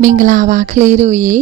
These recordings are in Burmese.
မင်္ဂလာပါကလေးတို့ရေ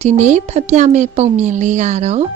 ဒီနေ့ဖတ်ပြမယ့်ပုံမြင်လေးကတော့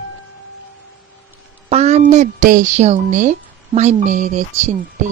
ပါနဲ့တဲ့ရုံနဲ့မိုက်မဲတဲ့ချင်းတိ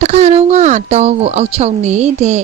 တခါတော့ကတောကိုအုပ်ချုပ်နေတဲ့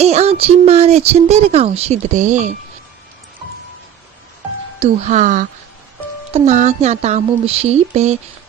အင်းအားကြီးမားတဲ့ချင်းတိတစ်ကောင်ရှိတဲ့သူဟာတနာညှတာမှုမရှိပဲ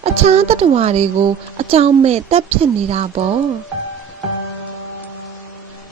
အခြားတတ္တဝါတွေကိုအကြောင်းမဲ့တက်ဖြစ်နေတာပေါ့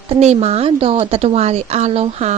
တနေ့မှာတော့တတဝါတွေအားလုံးဟာ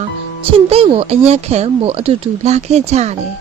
ချင်းသိန်းကိုအညက်ခံဖို့အတူတူလာခဲ့ကြတယ်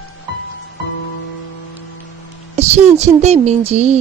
အရှင်ချင်းသိန်းမင်းကြီး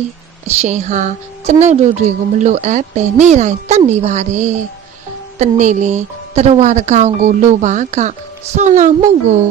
အရှင်ဟာကျွန်ုပ်တို့တွေကိုမလိုအပ်ပဲနေ့တိုင်းတတ်နေပါတယ်တနေ့လင်းတတဝါတစ်ကောင်ကိုလိုပါကဆောင်းလောင်မှုကို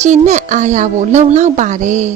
ကျင်းနဲ့အားရဖို့လုံလောက်ပါတယ်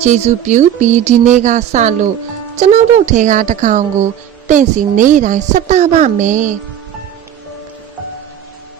ကျေးဇူးပြုပြီးဒီနေ့ကစလို့ကျွန်ုပ်တို့ထဲကတစ်ကောင်ကို တင့်စီနေ့တိုင်းဆက်တာပါမယ်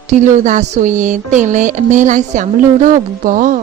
ဒီလိုသာဆိုရင်တင့်လဲအမဲလိုက်ဆရာမလိုတော့ဘူးပေါ့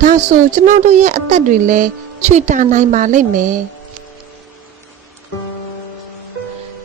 ဒါဆိုကျွန်တော်တို့ရဲ့အသက်တွေလဲချွေတာနိုင်ပါလိမ့်မယ်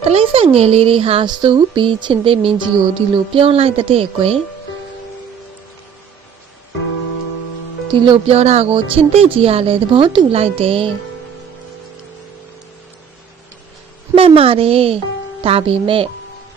တလိမ့်ဆန်ငယ်လေးတွေဟာစူးပြီးချင်းသိမင်းကြီးကိုဒီလိုပြောလိုက်တဲ့ကွယ်ဒီလိုပြောတာကိုချင်းသိကြီးကလည်းသဘောတူလိုက်တယ် မှန်ပါတယ်ဒါပေမဲ့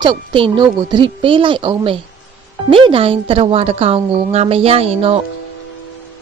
ကျုပ်တင်တို့ကိုသတိပေးလိုက်အောင်မယ်နေ့တိုင်းတရဝါတကောင်ကိုငါမရရင်တော့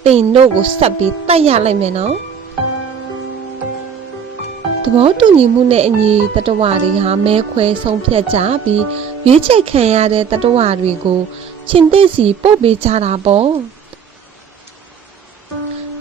တင်တို့ကိုဆက်ပြီးတတ်ရလိုက်မယ်နော်သဘောတူညီမှုနဲ့အညီတတဝါတွေဟာမဲခွဲဆုံးဖြတ်ကြပြီးရွေးချယ်ခံရတဲ့တတဝါတွေကိုချင်းသိစီပို့ပေးကြတာပေါ့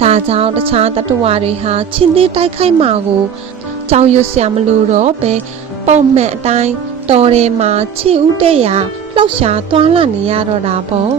ဒါကြောင့်တခြားတတဝါတွေဟာချင်းသိတိုက်ခိုက်မှာကို ကြောင်ရွဆရာမလို့တော့ပဲပုံမှန်အတိုင်းတော်ထဲမှာခြေဥတဲ့ရာလှောက်ရှားသွားလာနေရတော့တာပေါ့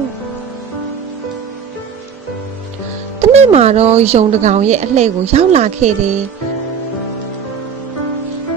တနေ့မှာတော့ယုံတကောင်ရဲ့အလှည့်ကိုရောက်လာခဲ့တယ်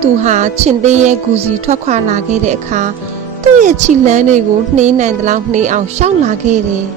သူဟာချင်းသေးရဲ့ဂူစီထွက်ခွာလာခဲ့တဲ့အခါသူ့ရဲ့ခြိလန်းတွေကိုနှေးနိုင်တဲ့လောက်နှေးအောင်ရှောက်လာခဲ့တယ်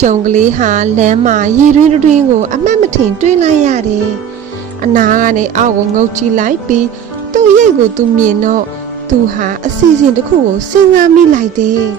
ရှုံကလေးဟာလမ်းမှာရေတွင်းတွင်းကို အမတ်မထင်တွေးလိုက်ရတယ်။အနာကနေအောက်ကိုငုတ်ကြည့်လိုက်ပြီးသူ့ရိတ်ကိုသူမြင်တော့သူဟာအစီအစဉ်တစ်ခုကိုစဉ်းစားမိလိုက်တယ်။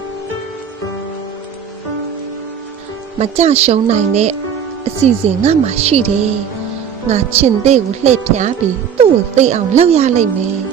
မကြရှုံးနိုင်တဲ့အစီအစဉ်ငါမှရှိတယ်။ငါချင်တဲ့ကိုလှည့်ပြားပြီးသူ့ကိုသိအောင်လှုပ်ရလိမ့်မယ်။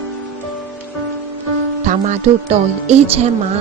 ဒါမှတို့တော်ရင်အေးချမ်းမှာ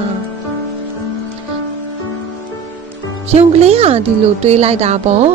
ယုံကလေးဟာဒီလိုတွေးလိုက်တာပေါ့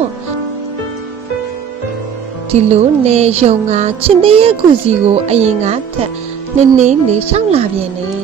ဒီလိုနေယုံကချင်းသေးရဲ့ခုစီကို အရင်ကထက်နည်းနည်းလေးရှောင်းလာပြန်တယ်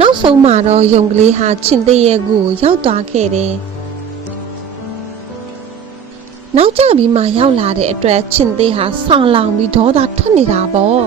နောက်ဆုံးမှာတော့ယုံကလေးဟာချင်းသေးရဲ့ကူကိုရောက်သွားခဲ့တယ်နောက်ကျပြီးမှရောက်လာတဲ့အတွက်ချင်းသေးဟာဆောင်းလောင်ပြီးဒေါသထွက်နေတာပေါ့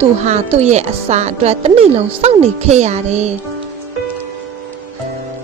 သူဟာသူ့ရဲ့အစာအတွက်တစ်နေ့လုံးစောင့်နေခဲ့ရတယ်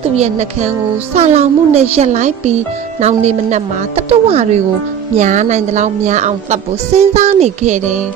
သူ့ရဲ့နှကန်းကိုဆာလောင်မှုနဲ့ရက်လိုက်ပြီးနောက်နေ့မနက်မှာတတဝါတွေကိုများနိုင်သလောက်များအောင်သတ်ဖို့စဉ်းစားနေခဲ့တယ်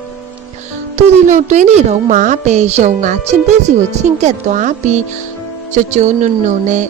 သူဒီလိုတွေးနေတော့မှပဲယုံကချင်းသိစီကိုချင်းကက်သွားပြီးကြိုကြိုနုံနုံနဲ့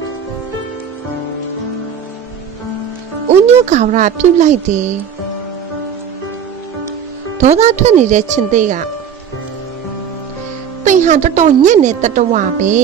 ဦးညွကာဝရပြုတ်လိုက်တယ်ဒေါသထွက်နေတဲ့ချင်းသိက သိဟာတော်တော်ညက်နေတတဝပဲ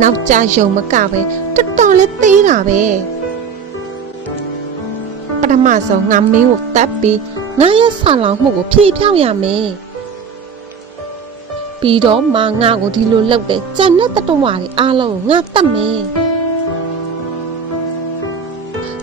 နောက်ကြယုံမကပဲတော်တော်လေးသေးတာပဲပထမဆုံးငါမင်းကိုတတ်ပြီးငါရဲ့ဆာလောင်မှုကိုဖြည့်ဖြောင်းရမယ်ပြီးတော့မှငါကိုဒီလိုလုပ်တဲ့ကြံတဲ့တတဝတွေအားလုံးကိုငါတတ်မယ်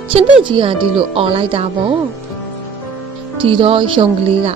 ချင်းတဲ့ကြီးကဒီလိုអော်လိုက်တာပေါ့ဒီတော့ယုံကလေးက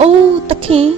အိုးတခင်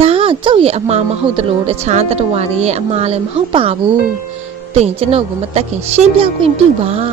ဒါကကြောက်ရဲ့အမှားမဟုတ်တလို့တခြားတတဝါတွေရဲ့အမှားလည်းမဟုတ်ပါဘူး။တင်ကျွန်ုပ်ကိုမတက်ခင်ရှင်းပြခွင့်ပြုပါ။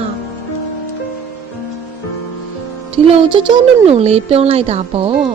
ဒီလိုကြကြနုံနုံလေးပြောလိုက်တာပေါ့။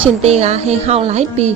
ချင်းသေးကဟင်းဟောက်လိုက်ပြီး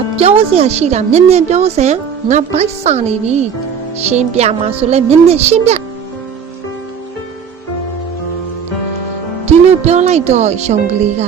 အပြောစရာရှိတာမြင်မြင်ပြောစမ်းငါဘိုက်စာနေပြီ။ရှင်းပြမှာဆိုလဲမြင်မြင်ရှင်းပြ။ဒီလိုပြောလိုက်တော့ယုံကလေးက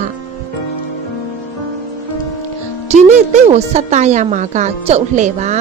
ဒီနေ့တင့်ကိုဆက်သားရမှာကကြုတ်လှဲ့ပါ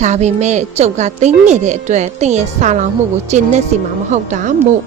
ဒါပေမဲ့ကျုပ်ကသိနေတဲ့အတွက်တင့်ရဲ့စာလောင်မှုကိုကျင့်နေစီမှာမဟုတ်တာမို့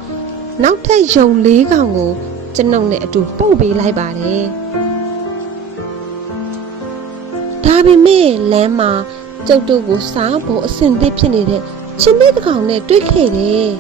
နောက်ထပ်ယုံလေးကောင်ကိုကျွန်ုပ်နဲ့အတူပို့ပေးလိုက်ပါတယ်ဒါပေမဲ့လမ်းမှာကျုပ်တို့ကိုစားဖို့အဆင်သင့်ဖြစ်နေတဲ့ချင်းသေးတစ်ကောင်နဲ့တွေ့ခဲ့တယ်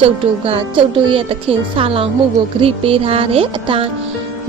ကျုပ်တို့ကကျုပ်တို့ရဲ့သခင်စာလောင်မှုကိုဂရိပေးထားတဲ့အတိုင်း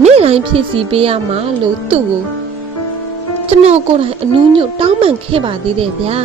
နေ့တိုင်းဖြစ်စီပေးရမှာလို့သူ့ကိုကျွန်တော်ကိုယ်တိုင်အနူးညွတ်တောင်းပန်ခဲ့ပါသေးတယ်ဗျာ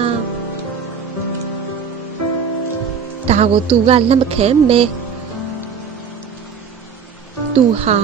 ဒါကိုသူကလက်မခံမဲသူဟာ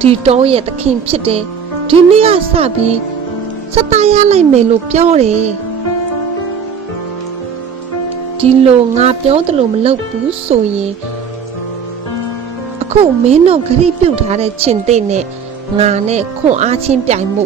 ဒီတောရဲ့သခင်ဖြစ်တယ်ဒီနေ့ကစပြီးစတားရလိုက်မယ်လို့ပြောတယ်ဒီလိုငါပြောတယ်လို့မလုပ်ဘူးဆိုရင် အခုမင်းတို့ဂရိပြုတ်ထားတဲ့ချင်သိနဲ့ငါနဲ့ခွန်အားချင်းပြိုင်မှု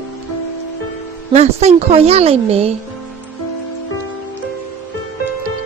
ငါစိန်ခေါ်ရလိုက်မယ်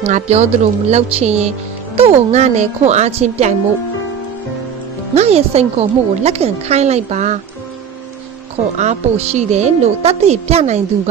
ငါပြောတယ်လို့မလုပ်ချင်ရင်သူ့ကိုငါနဲ့ခွန်အားချင်းပြိုင်မှုငါရဲ့စိန်ခေါ်မှုကိုလက်ခံခိုင်းလိုက်ပါခွန်အားပို့ရှိတယ်လို့တတ်သိပြနိုင်သူက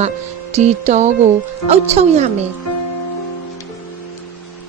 ဒီတောကိုအုပ်ချုပ်ရမယ်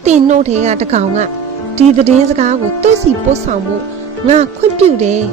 တင်နှုတ်ထဲကတကောင်က ဒီသတင်းစကားကိုသူ့စီပို့ဆောင်မှုငါခွင့်ပြုတယ်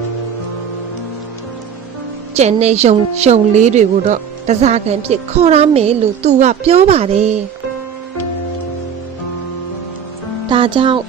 ကျန်တဲ့ယုံယုံလေးတွေကိုတော့တစားခံဖြစ်ခေါ်ရမယ်လို့သူကပြောပါတယ်ဒါကြောင့်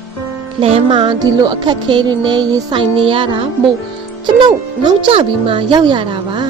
လမ်းမှာဒီလိုအခက်ခဲတွေနဲ့ရင်ဆိုင်နေရတာမို့ကျွန်ုပ်နောက်ကျပြီးမှရောက်ရတာပါ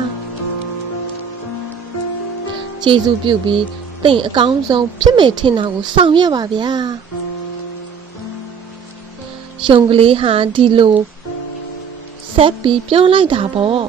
ကျေးဇူးပြုပြီးတိမ်အကောင်းဆုံးဖြစ်မယ်ထင်တာကိုဆောင်ရွက်ပါဗျာ ယုံကလေးဟာဒီလိုဆက်ပြီးပြောလိုက်တာပေါ့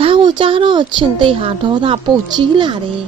ဒါကိုကြားတော့ချင်သိဟာဒေါသပို့ကြီးလာတယ်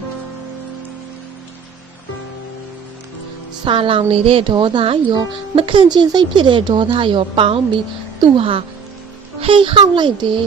ဆာလောင်နေတဲ့ဒေါသရောမခံကျင်စိတ်ဖြစ်တဲ့ဒေါသရောပေါင်းပြီးသူဟာဟိတ်ဟောက်လိုက်တယ်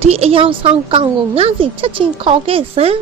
ဒီအယောင်ဆောင်ကောင်ကိုငါစီချက်ချင်းခေါ်ခဲ့စမ်း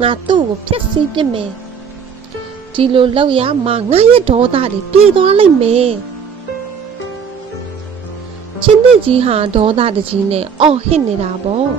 ငါသူ့ကိုဖျက်ဆီးပစ်မယ် ဒီလိုလောက်ရမှာငါရဲ့ဒေါသတွေပြေသွားလိုက်မယ်ချင်းတဲ့ကြီးဟာဒေါသတကြီးနဲ့အော်ဟစ်နေတာပေါ့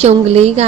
ယုံကလေးက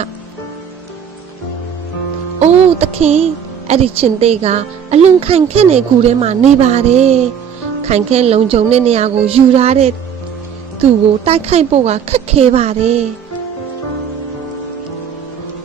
အိုးတခင်အဲ့ဒီချင်းသေးကအလွန်ခိုင်ခန့်တဲ့ဂူထဲမှာနေပါတယ်ခိုင်ခန့်လုံခြုံတဲ့နေရာကိုယူထားတဲ့သူကိုတိုက်ခိုက်ဖို့ကခက်ခဲပါတယ်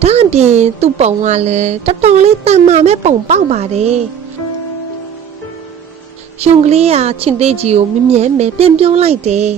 ဒါအပြင်သူ့ပုံကလည်းတော်တော်လေးတန်မာမဲ့ပုံပေါက်ပါတယ်ယုံကလေးကချင်းသေးကြီးကိုမြင်မြဲမဲ့ပြန်ပြောလိုက်တယ်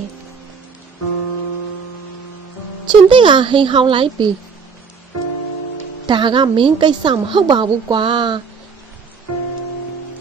ချင်းသေးကဟိန်ဟောင်းလိုက်ပြီးဒါကမင်းကိစ္စမဟုတ်ပါဘူးကွာ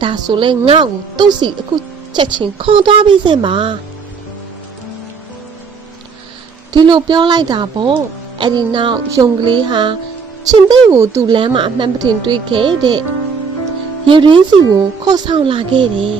ဒါဆိုလဲငါ့ကိုသူ့စီအခုချက်ချင်းခေါ်သွားပြီးစမ်းပါဒီလိုပြောလိုက်တာပေါ့ အဲ့ဒီနောက်ယုံကလေးဟာချင်းသိကိုသူ့လမ်းမှာအမှန်ပတင်တွေးခဲ့တဲ့ရေရင်းစီကိုခေါ်ဆောင်လာခဲ့တယ်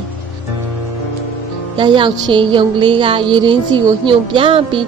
ရရောက်ချင်းယုံကလေးကရေရင်းစီကိုညှို့ပြပြီး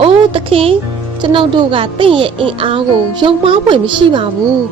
အိုးတခင်ကျွန်ုပ်တို့ကတင့်ရဲ့အင်အားကိုယုံမှားဖွယ်မရှိပါဘူး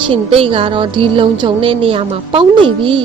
ချင်းသိကတော့ဒီလုံခြုံတဲ့နေရာမှာပေါင်းနေပြီ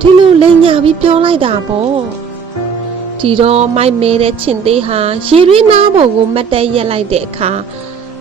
ဒီလိုလိန်ညာပြီးပြောလိုက်တာပေါ့ဒီတော့မိုက်မဲတဲ့ချင်းသေးဟာရေရင်းနားပေါ်ကိုမတ်တက်ရက်လိုက်တဲ့အခါ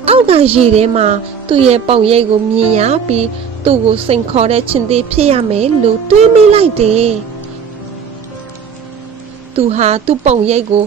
အောက်ကရေထဲမှာသူ့ရဲ့ပုံရိပ်ကိုမြင်ရပြီးသူ့ကိုစိန်ခေါ်တဲ့ချင်းသေးဖြစ်ရမယ်လို့တွေးမိလိုက်တယ်သူဟာသူ့ပုံရိပ်ကို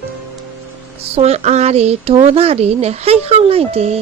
စွမ်းအားတွေဒေါသတွေနဲ့ဟိတ်ဟောက်လိုက်တယ်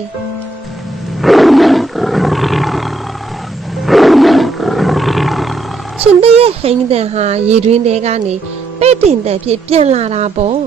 ချင်းတဲ့ရဲ့ဟိန်းတန်ဟာရေတွင်းထဲကနေပဲ့တင်တန်ဖြစ်ပြန်လာတာပေါ့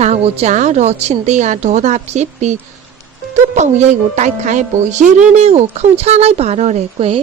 ဒါကိုကြားတော့ချင်းတဲ့ကဒေါသဖြစ်ပြီးသူ့ပုံရိပ်ကိုတိုက်ခိုက်ဖို့ရေတွင်းထဲကိုခုန်ချလိုက်ပါတော့တယ်ကွယ်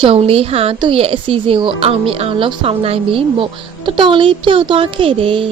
ယုံလေးဟာသူ့ရဲ့အစီအစဉ်ကိုအောင်မြင်အောင်လှုပ်ဆောင်နိုင်ပြီးမို့တော်တော်လေးပျောက်သွားခဲ့တယ်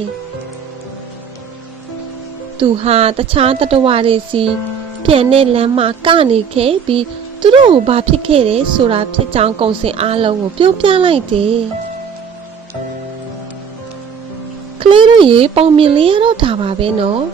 သူဟာတခြားတတဝါတွေစီပြန်တဲ့လမ်းမှာကနေခဲ့ပြီး သူတို့ကိုဘာဖြစ်ခဲ့တယ်ဆိုတာဖြစ်ကြောင်းကုံစင်အားလုံးကိုပြောပြလိုက်တယ်ကလေးတို့ရေပုံမြင်လေးရတော့ဒါပါပဲနော်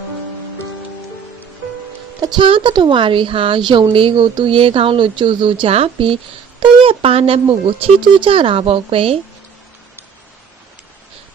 တခြားတတဝါတွေဟာယုံလေးကိုသူရဲကောင်းလို့ကြိုဆိုကြပြီးသူ့ရဲ့ပါနတ်မှုကိုချီးကျူးကြတာပေါ့ကွယ်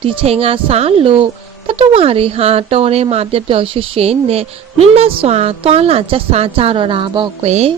ဒီချိန်ကစလို့တတဝါတွေဟာတော်ထဲမှာပျော်ပျော်ရွှင်ရွှင်နဲ့လွတ်လပ်စွာသွာလာကျက်စားကြတော့တာပေါ့ကွယ်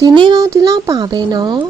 ဒီနေ့တော့ဒီလောက်ပါပဲနော်